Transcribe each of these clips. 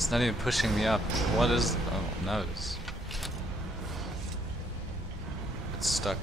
It's not even pushing me up. What is... Oh, now it is. It's stuck.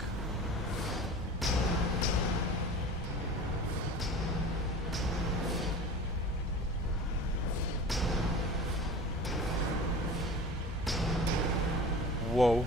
Whoa.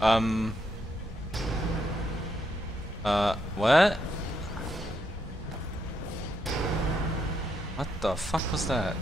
Um... Uh, what? What the fuck was that?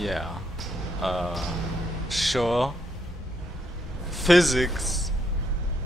Yeah. Uh, sure. Physics.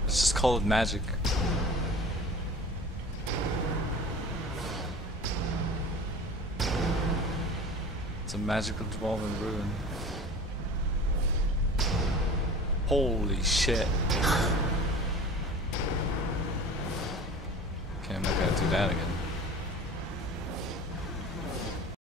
Let's just call it magic. It's a magical dwarven ruin. Holy shit. Okay, I'm not gonna do that again.